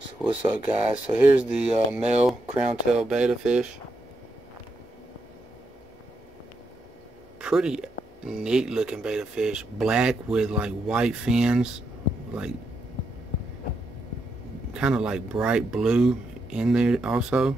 So what's up guys? So here's the uh, male crown tail betta fish. Pretty neat looking betta fish. Black with like white fins. Like kind of like bright blue in there also.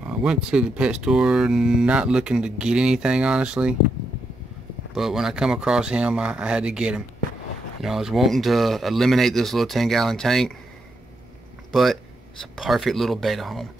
I went to the pet store not looking to get anything honestly. But when I come across him I, I had to get him. You know, I was wanting to eliminate this little 10 gallon tank but it's a perfect little betta home.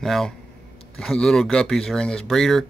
Now, little guppies are in this breeder.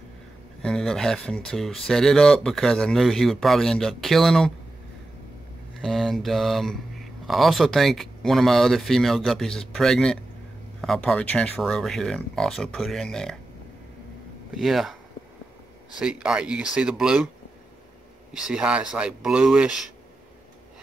Ended up having to set it up because I knew he would probably end up killing them. And um, I also think one of my other female guppies is pregnant. I'll probably transfer over here and also put her in there. But yeah, see, all right, you can see the blue. You see how it's like bluish.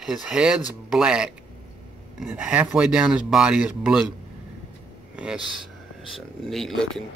His head's black and then halfway down his body is blue. Yes, it's a neat looking,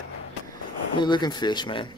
neat looking fish, man.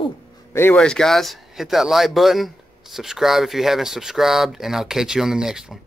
Ooh. Anyways, guys, hit that like button, subscribe if you haven't subscribed, and I'll catch you on the next one.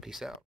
Peace out.